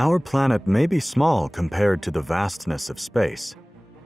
Our planet may be small compared to the vastness of space,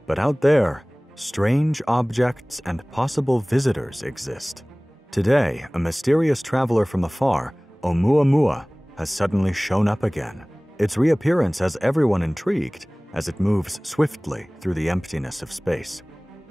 but out there, strange objects and possible visitors exist. Today, a mysterious traveler from afar, Oumuamua, has suddenly shown up again. Its reappearance has everyone intrigued as it moves swiftly through the emptiness of space.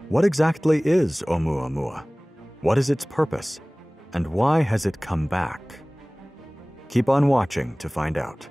What exactly is Oumuamua? What is its purpose? And why has it come back? Keep on watching to find out.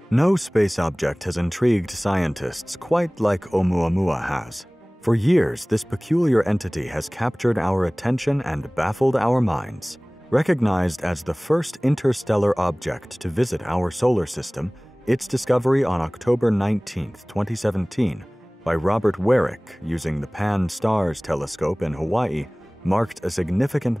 No space object has intrigued scientists quite like Oumuamua has. For years, this peculiar entity has captured our attention and baffled our minds. Recognized as the first interstellar object to visit our solar system, its discovery on October 19, 2017, by Robert Weryk using the Pan-STARRS telescope in Hawaii marked a significant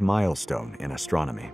milestone in astronomy.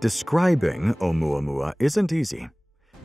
Describing Oumuamua isn't easy.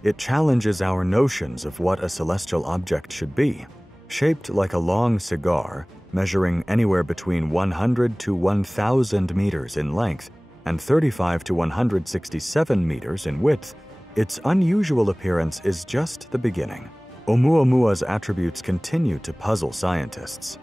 It challenges our notions of what a celestial object should be. Shaped like a long cigar, measuring anywhere between 100 to 1,000 meters in length and 35 to 167 meters in width, its unusual appearance is just the beginning. Oumuamua's attributes continue to puzzle scientists.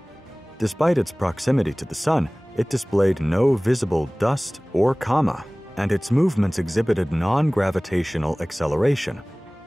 Despite its proximity to the Sun, it displayed no visible dust or coma, and its movements exhibited non-gravitational acceleration,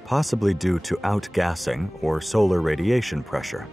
possibly due to outgassing or solar radiation pressure.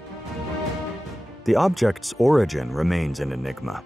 The object's origin remains an enigma.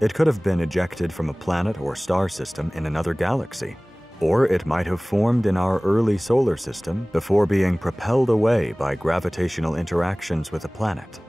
It could have been ejected from a planet or star system in another galaxy, or it might have formed in our early solar system before being propelled away by gravitational interactions with a planet.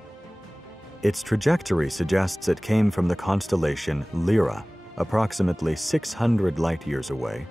Its trajectory suggests it came from the constellation Lyra, approximately 600 light-years away,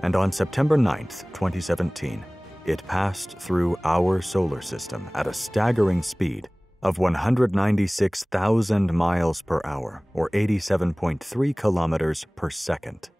and on September 9, 2017, it passed through our solar system at a staggering speed of 196,000 miles per hour, or 87.3 kilometers per second.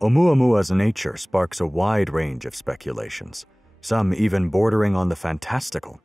Oumuamua's nature sparks a wide range of speculations, some even bordering on the fantastical.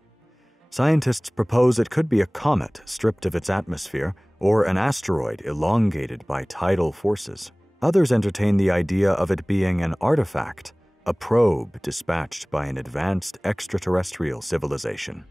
Scientists propose it could be a comet stripped of its atmosphere or an asteroid elongated by tidal forces. Others entertain the idea of it being an artifact, a probe dispatched by an advanced extraterrestrial civilization.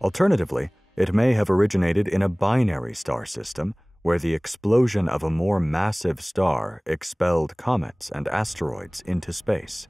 Alternatively, it may have originated in a binary star system where the explosion of a more massive star expelled comets and asteroids into space.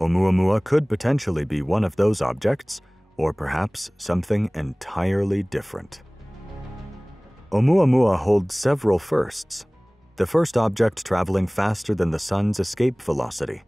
Oumuamua could potentially be one of those objects, or perhaps something entirely different. Oumuamua holds several firsts. The first object traveling faster than the sun's escape velocity,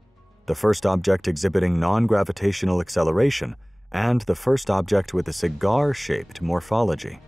the first object exhibiting non-gravitational acceleration, and the first object with a cigar-shaped morphology.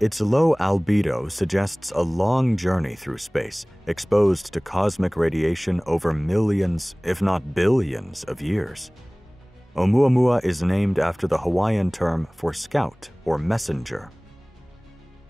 Its low albedo suggests a long journey through space, exposed to cosmic radiation over millions, if not billions, of years. Oumuamua is named after the Hawaiian term for scout or messenger.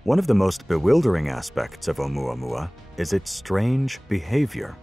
One of the most bewildering aspects of Oumuamua is its strange behavior.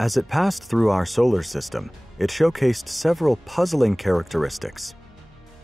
As it passed through our solar system, it showcased several puzzling characteristics.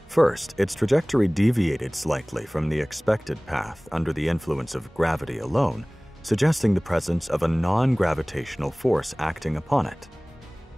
First, its trajectory deviated slightly from the expected path under the influence of gravity alone, suggesting the presence of a non-gravitational force acting upon it.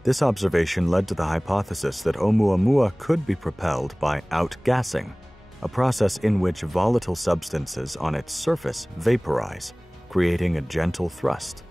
This observation led to the hypothesis that Oumuamua could be propelled by outgassing, a process in which volatile substances on its surface vaporize, creating a gentle thrust.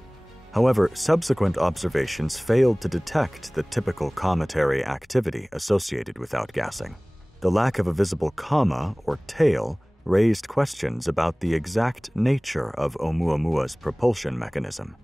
However, subsequent observations failed to detect the typical cometary activity associated with outgassing. The lack of a visible coma or tail raised questions about the exact nature of Oumuamua's propulsion mechanism.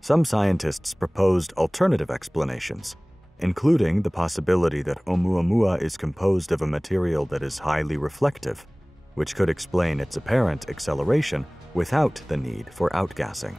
Some scientists proposed alternative explanations, including the possibility that Oumuamua is composed of a material that is highly reflective, which could explain its apparent acceleration without the need for outgassing.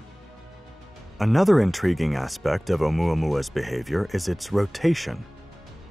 Another intriguing aspect of Oumuamua's behavior is its rotation.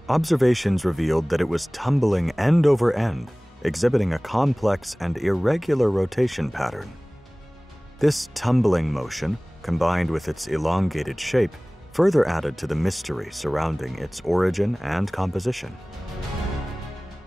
Observations revealed that it was tumbling end over end, exhibiting a complex and irregular rotation pattern. This tumbling motion, combined with its elongated shape, further added to the mystery surrounding its origin and composition.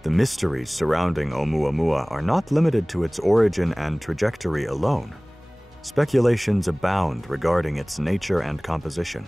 The mysteries surrounding Oumuamua are not limited to its origin and trajectory alone. speculations abound regarding its nature and composition.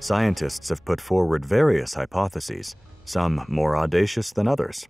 Scientists have put forward various hypotheses, some more audacious than others.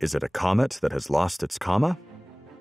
Is it a comet that has lost its coma?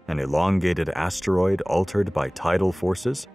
An elongated asteroid altered by tidal forces?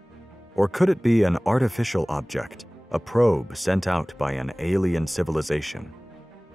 Or could it be an artificial object, a probe sent out by an alien civilization?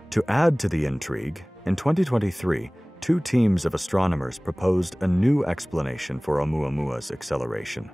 To add to the intrigue, in 2023, two teams of astronomers proposed a new explanation for Oumuamua's acceleration.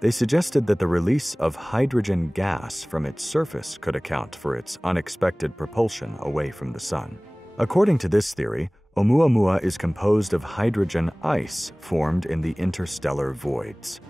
They suggested that the release of hydrogen gas from its surface could account for its unexpected propulsion away from the Sun. According to this theory, Oumuamua is composed of hydrogen ice formed in the interstellar voids.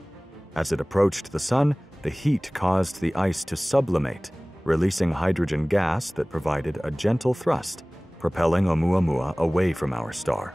As it approached the Sun, the heat caused the ice to sublimate, releasing hydrogen gas that provided a gentle thrust, propelling Oumuamua away from our star.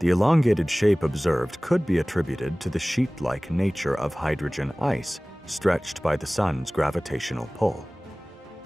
The elongated shape observed could be attributed to the sheet-like nature of hydrogen ice stretched by the Sun's gravitational pull.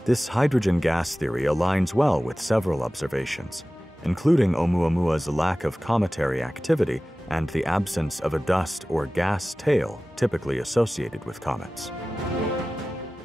This hydrogen gas theory aligns well with several observations, including Oumuamua's lack of cometary activity and the absence of a dust or gas tail typically associated with comets.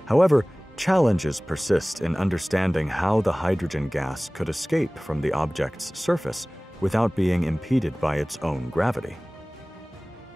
However, challenges persist in understanding how the hydrogen gas could escape from the object's surface without being impeded by its own gravity.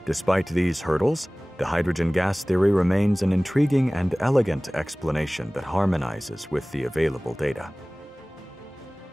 Despite these hurdles, the hydrogen gas theory remains an intriguing and elegant explanation that harmonizes with the available data.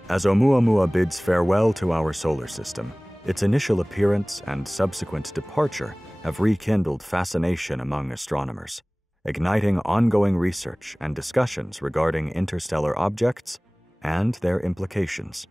As Oumuamua bids farewell to our solar system, its initial appearance and subsequent departure have rekindled fascination among astronomers, igniting ongoing research and discussions regarding interstellar objects and their implications.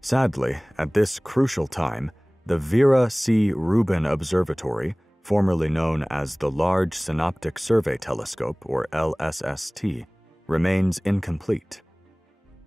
Sadly, at this crucial time, the Vera C. Rubin Observatory, formerly known as the Large Synoptic Survey Telescope, or LSST, remains incomplete.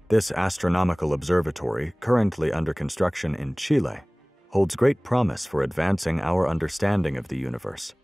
This astronomical observatory, currently under construction in Chile, holds great promise for advancing our understanding of the universe.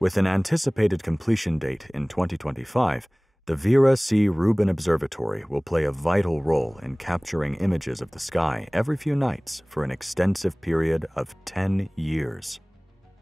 With an anticipated completion date in 2025, the Vera C. Rubin Observatory will play a vital role in capturing images of the sky every few nights for an extensive period of 10 years.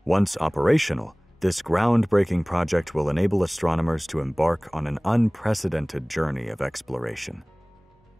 Once operational, this groundbreaking project will enable astronomers to embark on an unprecedented journey of exploration.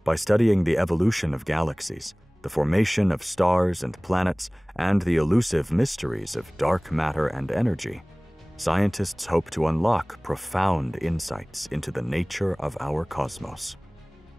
By studying the evolution of galaxies, the formation of stars and planets, and the elusive mysteries of dark matter and energy, scientists hope to unlock profound insights into the nature of our cosmos.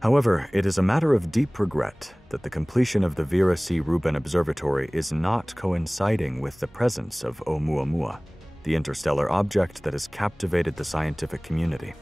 However, it is a matter of deep regret that the completion of the Vera C. Rubin Observatory is not coinciding with the presence of Oumuamua, the interstellar object that has captivated the scientific community.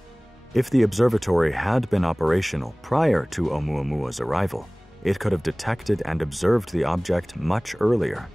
If the observatory had been operational prior to Oumuamua's arrival, it could have detected and observed the object much earlier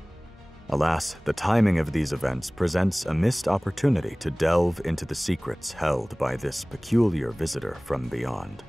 Alas, the timing of these events presents a missed opportunity to delve into the secrets held by this peculiar visitor from beyond.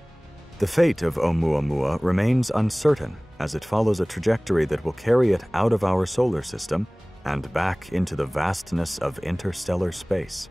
The fate of Oumuamua remains uncertain as it follows a trajectory that will carry it out of our solar system and back into the vastness of interstellar space.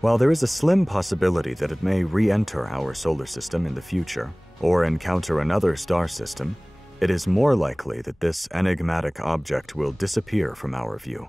While there is a slim possibility that it may re-enter our solar system in the future, or encounter another star system, it is more likely that this enigmatic object will disappear from our view,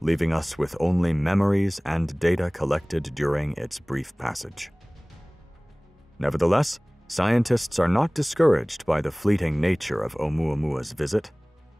leaving us with only memories and data collected during its brief passage. Nevertheless, scientists are not discouraged by the fleeting nature of Oumuamua's visit.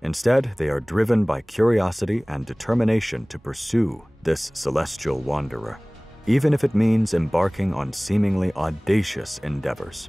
Instead, they are driven by curiosity and determination to pursue this celestial wanderer, even if it means embarking on seemingly audacious endeavors.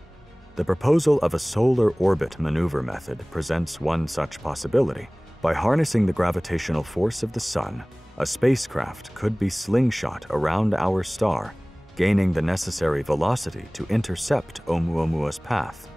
The proposal of a solar orbit maneuver method presents one such possibility. By harnessing the gravitational force of the Sun, a spacecraft could be slingshot around our star, gaining the necessary velocity to intercept Oumuamua's path.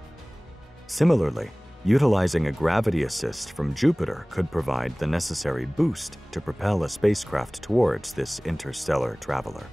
Similarly, utilizing a gravity assist from Jupiter could provide the necessary boost to propel a spacecraft towards this interstellar traveler.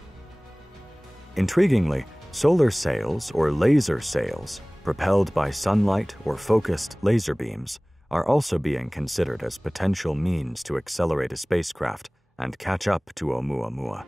Intriguingly, solar sails or laser sails propelled by sunlight or focused laser beams, are also being considered as potential means to accelerate a spacecraft and catch up to Oumuamua.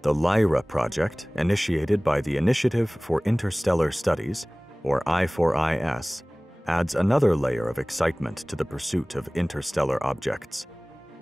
The LYRA project, initiated by the Initiative for Interstellar Studies, or I4IS, adds another layer of excitement to the pursuit of interstellar objects.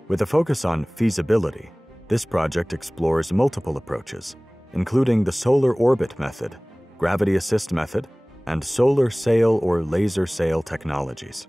With a focus on feasibility, this project explores multiple approaches, including the solar orbit method, gravity assist method, and solar sail or laser sail technologies.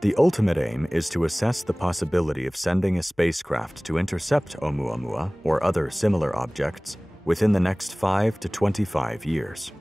The ultimate aim is to assess the possibility of sending a spacecraft to intercept Oumuamua or other similar objects within the next 5 to 25 years.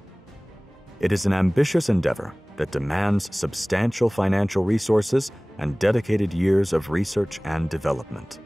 It is an ambitious endeavor that demands substantial financial resources and dedicated years of research and development.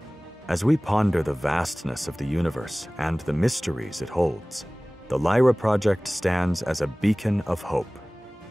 As we ponder the vastness of the universe and the mysteries it holds, the Lyra project stands as a beacon of hope.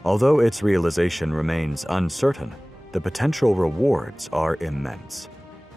Although its realization remains uncertain, the potential rewards are immense.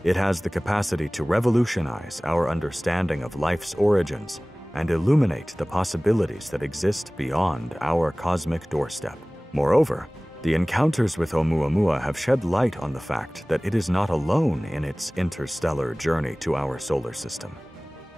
It has the capacity to revolutionize our understanding of life's origins and illuminate the possibilities that exist beyond our cosmic doorstep. Moreover, the encounters with Oumuamua have shed light on the fact that it is not alone in its interstellar journey to our solar system.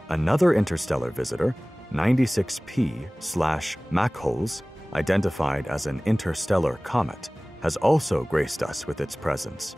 Another interstellar visitor, 96P slash Machholz, identified as an interstellar comet, has also graced us with its presence.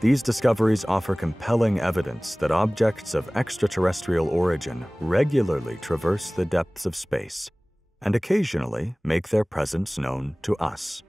These discoveries offer compelling evidence that objects of extraterrestrial origin regularly traverse the depths of space and occasionally make their presence known to us.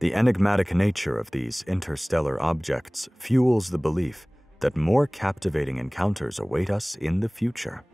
The enigmatic nature of these interstellar objects fuels the belief that more captivating encounters await us in the future.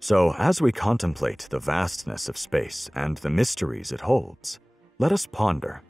So, as we contemplate the vastness of space and the mysteries it holds, let us ponder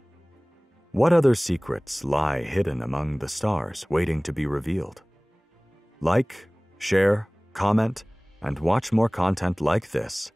what other secrets lie hidden among the stars waiting to be revealed? Like, share, comment, and watch more content like this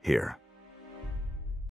here.